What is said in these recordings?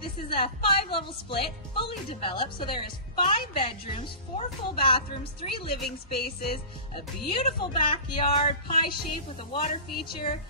This is a five level split, fully developed. So there is five bedrooms, four full bathrooms, three living spaces, a beautiful backyard, pie shape with a water feature.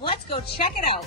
Let's go check it out.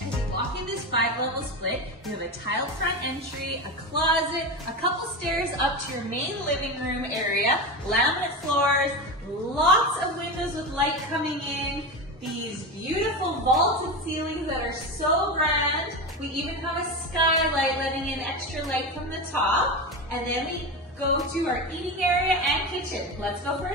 As you walk in this five level split, you have a tiled front entry, a closet, a couple stairs up to your main living room area, laminate floors, lots of windows with light coming in, these beautiful vaulted ceilings that are so grand. We even have a skylight letting in extra light from the top. And then we go to our eating area and kitchen. Let's go for a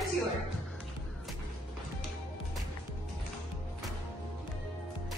tour.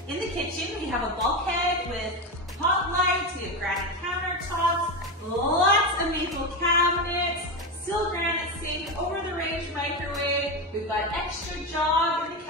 In the kitchen, we have a bulkhead with hot lights, we have granite countertops, lots of maple cabinets, still granite sink, over the range microwave. We've got extra jog in the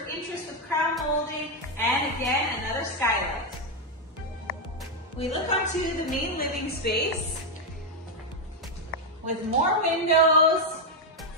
for interest of crown molding, and again, another skylight. We look onto the main living space with more windows,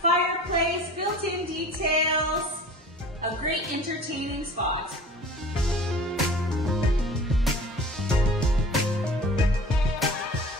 fireplace, built-in details, a great entertaining spot.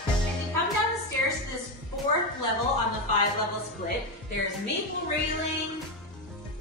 As you come down the stairs to this fourth level on the five level split. There's maple railing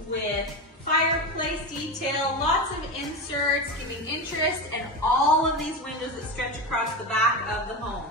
with fireplace detail, lots of inserts giving interest, and all of these windows that stretch across the back of the home.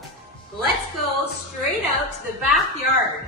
Let's go straight out to the backyard.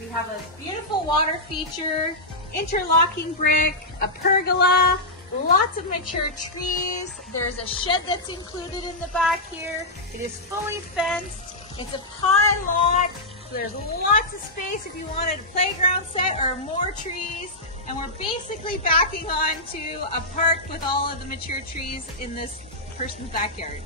We have a beautiful water feature, interlocking brick, a pergola, lots of mature trees. There's a shed that's included in the back here. It is fully fenced. It's a pie lot. So there's lots of space if you wanted a playground or more trees. And we're basically backing onto a park with all of the mature trees in this person's backyard.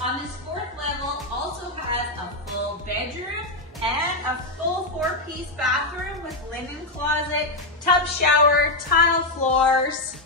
On this fourth level also has a full bedroom and a full four-piece bathroom with linen closet, tub shower, tile floors.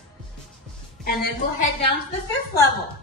And then we'll head down to the fifth level.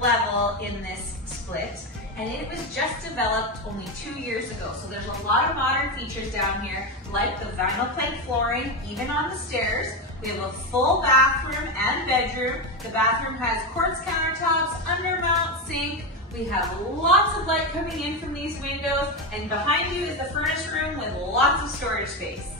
Level in this split and it was just developed only two years ago. So there's a lot of modern features down here, like the vinyl plank flooring, even on the stairs. We have a full bathroom and bedroom. The bathroom has quartz countertops, undermount sink. We have lots of light coming in from these windows, and behind you is the furnace room with lots of storage space.